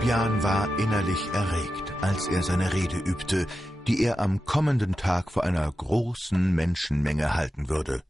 Fabian war innerlich erregt, als er seine Rede übte, die er am kommenden Tag vor einer großen Menschenmenge halten würde.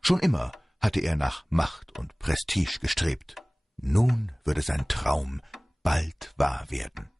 Schon immer hatte er nach Macht und Prestige gestrebt. Nun würde sein Traum bald wahr werden.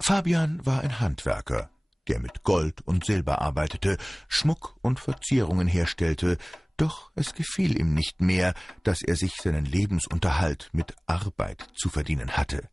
Fabian war ein Handwerker, der mit Gold und Silber arbeitete, Schmuck und Verzierungen herstellte, doch es gefiel ihm nicht mehr, dass er sich seinen Lebensunterhalt mit Arbeit zu verdienen hatte.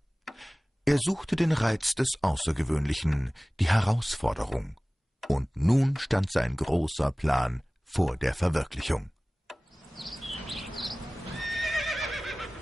Er suchte den Reiz des Außergewöhnlichen, die Herausforderung. Und nun stand sein großer Plan vor der Verwirklichung.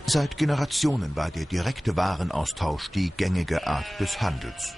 Seit Generationen war der direkte Warenaustausch die gängige Art des Handels.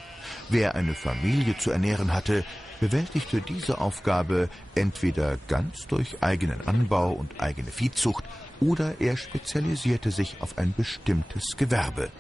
Wer eine Familie zu ernähren hatte, bewältigte diese Aufgabe entweder ganz durch eigenen Anbau und eigene Viehzucht oder er spezialisierte sich auf ein bestimmtes Gewerbe.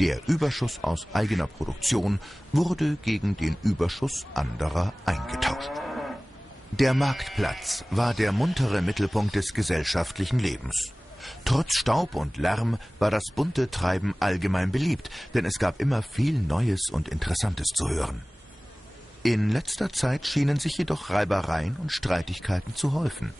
Der Überschuss aus eigener Produktion wurde gegen den Überschuss anderer eingetauscht. Der Marktplatz war der muntere Mittelpunkt des gesellschaftlichen Lebens. Trotz Staub und Lärm war das bunte Treiben allgemein beliebt, denn es gab immer viel Neues und Interessantes zu hören. In letzter Zeit schienen sich jedoch Reibereien und Streitigkeiten zu häufen.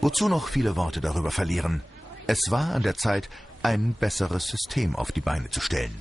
Wozu noch viele Worte darüber verlieren? Es war an der Zeit, ein besseres System auf die Beine zu stellen.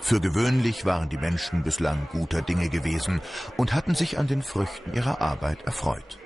Für gewöhnlich waren die Menschen bislang guter Dinge gewesen und hatten sich an den Früchten ihrer Arbeit erfreut.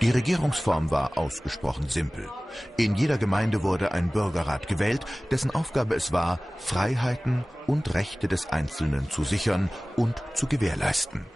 Die Regierungsform war ausgesprochen simpel. In jeder Gemeinde wurde ein Bürgerrat gewählt, dessen Aufgabe es war, Freiheiten und Rechte des Einzelnen zu sichern und zu gewährleisten.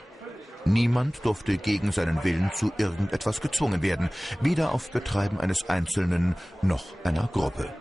Niemand durfte gegen seinen Willen zu irgendetwas gezwungen werden, weder auf Betreiben eines Einzelnen noch einer Gruppe.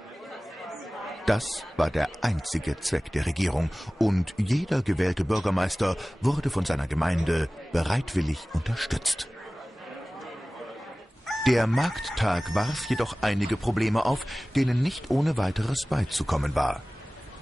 Das war der einzige Zweck der Regierung, und jeder gewählte Bürgermeister wurde von seiner Gemeinde bereitwillig unterstützt. Der Markttag warf jedoch einige Probleme auf, denen nicht ohne weiteres beizukommen war.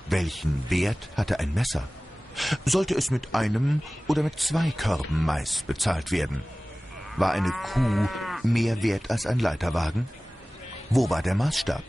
Welchen Wert hatte ein Messer? Sollte es mit einem oder mit zwei Körben Mais bezahlt werden? War eine Kuh mehr wert als ein Leiterwagen? Wo war der Maßstab?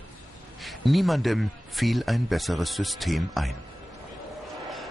Niemandem fiel ein besseres System ein.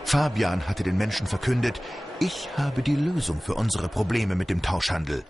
Fabian hatte den Menschen verkündet, ich habe die Lösung für unsere Probleme mit dem Tauschhandel.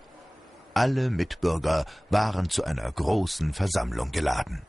Alle Mitbürger waren zu einer großen Versammlung geladen.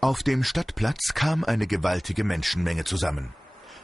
Auf dem Stadtplatz kam eine gewaltige Menschenmenge zusammen.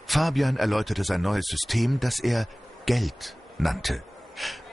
Fabian erläuterte sein neues System, das er Geld nannte.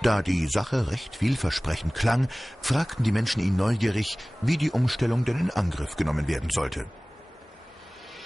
Da die Sache recht vielversprechend klang, fragten die Menschen ihn neugierig, wie die Umstellung denn in Angriff genommen werden sollte.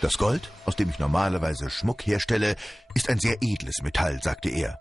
Das Gold, aus dem ich normalerweise Schmuck herstelle, ist ein sehr edles Metall, sagte er.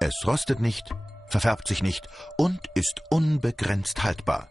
Es rostet nicht, verfärbt sich nicht und ist unbegrenzt haltbar.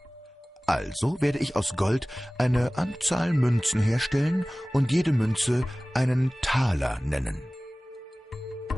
Also werde ich aus Gold eine Anzahl Münzen herstellen und jede Münze einen Taler nennen.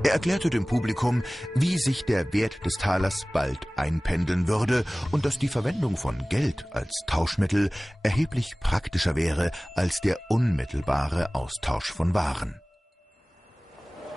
Er erklärte dem Publikum, wie sich der Wert des Talers bald einpendeln würde und dass die Verwendung von Geld als Tauschmittel erheblich praktischer wäre als der unmittelbare Austausch von Waren.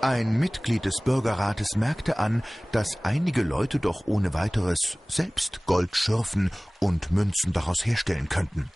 Ein Mitglied des Bürgerrates merkte an, dass einige Leute doch ohne weiteres selbst Gold schürfen und Münzen daraus herstellen könnten.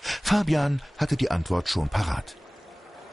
Fabian hatte die Antwort schon parat.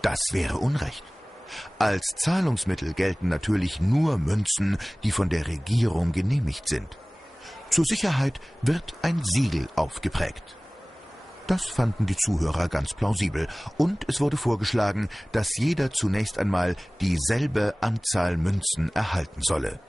Das wäre Unrecht. Als Zahlungsmittel gelten natürlich nur Münzen, die von der Regierung genehmigt sind. Zur Sicherheit wird ein Siegel aufgeprägt. Das fanden die Zuhörer ganz plausibel, und es wurde vorgeschlagen, dass jeder zunächst einmal dieselbe Anzahl Münzen erhalten solle.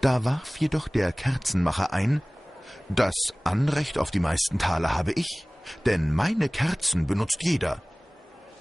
Da warf jedoch der Kerzenmacher ein, das Anrecht auf die meisten Taler habe ich, denn meine Kerzen benutzt jeder.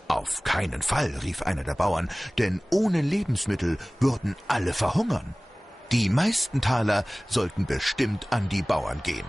Auf keinen Fall, rief einer der Bauern, denn ohne Lebensmittel würden alle verhungern. Die meisten Taler sollten bestimmt an die Bauern gehen.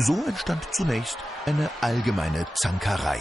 So entstand zunächst eine allgemeine Zankerei.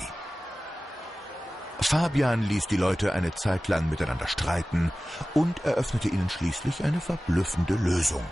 Fabian ließ die Leute eine Zeit lang miteinander streiten und eröffnete ihnen schließlich eine verblüffende Lösung.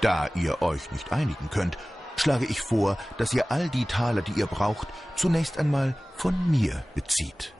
Da ihr euch nicht einigen könnt, schlage ich vor, dass ihr all die Taler, die ihr braucht, zunächst einmal von mir bezieht.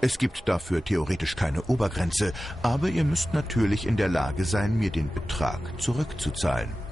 Es gibt dafür theoretisch keine Obergrenze, aber ihr müsst natürlich in der Lage sein, mir den Betrag zurückzuzahlen.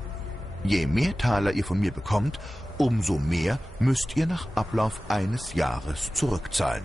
Je mehr Taler ihr von mir bekommt, umso mehr müsst ihr nach Ablauf eines Jahres zurückzahlen.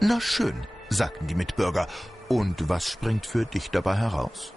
Na schön, sagten die Mitbürger, und was springt für dich dabei heraus?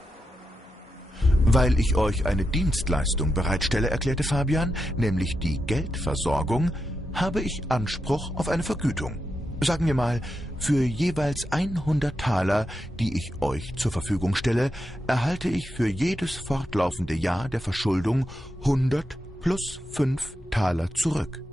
Weil ich euch eine Dienstleistung bereitstelle, erklärte Fabian, nämlich die Geldversorgung, habe ich Anspruch auf eine Vergütung. Sagen wir mal, für jeweils 100 Taler, die ich euch zur Verfügung stelle, erhalte ich für jedes fortlaufende Jahr der Verschuldung 100 plus 5 Taler zurück.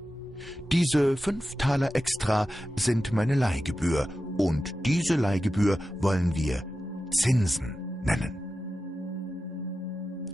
Diese 5 Taler extra sind meine Leihgebühr und diese Leihgebühr wollen wir Zinsen nennen.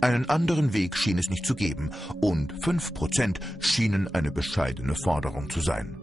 Einen anderen Weg schien es nicht zu geben, und 5% schienen eine bescheidene Forderung zu sein.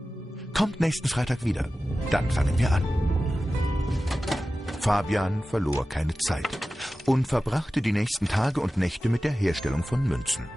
Kommt nächsten Freitag wieder. Dann fangen wir an. Fabian verlor keine Zeit und verbrachte die nächsten Tage und Nächte mit der Herstellung von Münzen.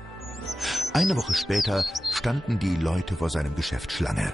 Eine Woche später standen die Leute vor seinem Geschäft Schlange.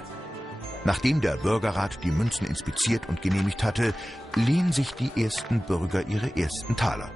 Nachdem der Bürgerrat die Münzen inspiziert und genehmigt hatte, liehen sich die ersten Bürger ihre ersten Taler.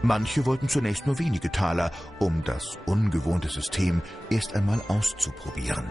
Manche wollten zunächst nur wenige Taler, um das ungewohnte System erst einmal auszuprobieren.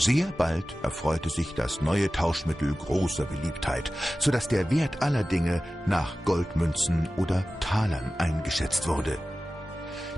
Sehr bald erfreute sich das neue Tauschmittel großer Beliebtheit, so dass der Wert aller Dinge nach Goldmünzen oder Talern eingeschätzt wurde.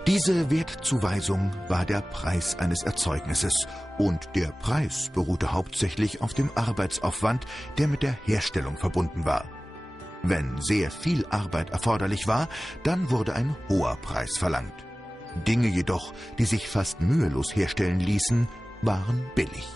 Diese Wertzuweisung war der Preis eines Erzeugnisses, und der Preis beruhte hauptsächlich auf dem Arbeitsaufwand, der mit der Herstellung verbunden war. Wenn sehr viel Arbeit erforderlich war, dann wurde ein hoher Preis verlangt. Dinge jedoch, die sich fast mühelos herstellen ließen, waren billig.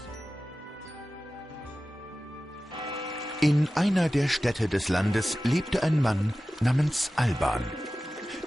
In einer der Städte des Landes lebte ein Mann namens Alban.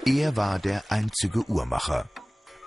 Er war der einzige Uhrmacher.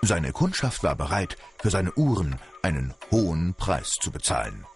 Seine Kundschaft war bereit, für seine Uhren einen hohen Preis zu bezahlen.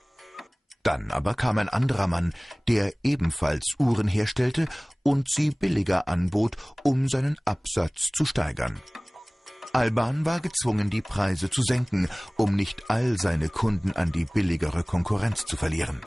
Dann aber kam ein anderer Mann, der ebenfalls Uhren herstellte und sie billiger anbot, um seinen Absatz zu steigern. Alban war gezwungen, die Preise zu senken, um nicht all seine Kunden an die billigere Konkurrenz zu verlieren.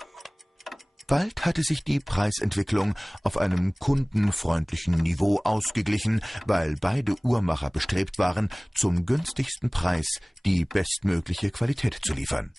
Bald hatte sich die Preisentwicklung auf einem kundenfreundlichen Niveau ausgeglichen, weil beide Uhrmacher bestrebt waren, zum günstigsten Preis die bestmögliche Qualität zu liefern.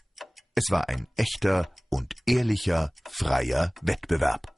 Es war ein echter und ehrlicher, freier Wettbewerb.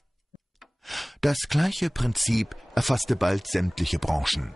Das gleiche Prinzip erfasste bald sämtliche Branchen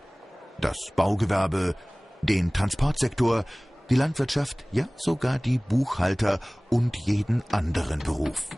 das Baugewerbe, den Transportsektor, die Landwirtschaft, ja sogar die Buchhalter und jeden anderen Beruf.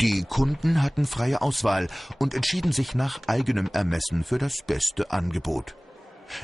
Die Kunden hatten freie Auswahl und entschieden sich nach eigenem Ermessen für das beste Angebot.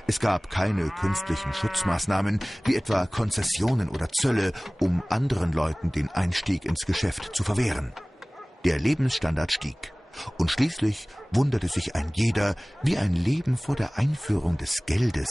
Es gab keine künstlichen Schutzmaßnahmen wie etwa Konzessionen oder Zölle, um anderen Leuten den Einstieg ins Geschäft zu verwehren. Der Lebensstandard stieg. Und schließlich wunderte sich ein jeder, wie ein Leben vor der Einführung des Geldes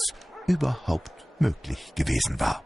überhaupt möglich gewesen war.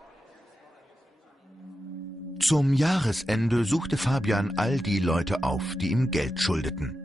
Zum Jahresende suchte Fabian all die Leute auf, die ihm Geld schuldeten.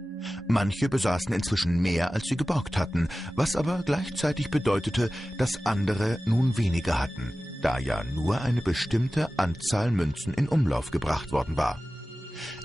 Manche besaßen inzwischen mehr, als sie geborgt hatten, was aber gleichzeitig bedeutete, dass andere nun weniger hatten, da ja nur eine bestimmte Anzahl Münzen in Umlauf gebracht worden war.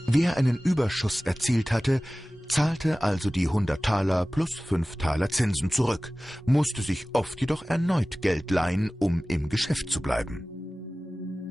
Wer einen Überschuss erzielt hatte, zahlte also die 100 Taler plus 5 Taler Zinsen zurück, musste sich oft jedoch erneut Geld leihen, um im Geschäft zu bleiben.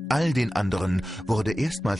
All den anderen wurde erstmals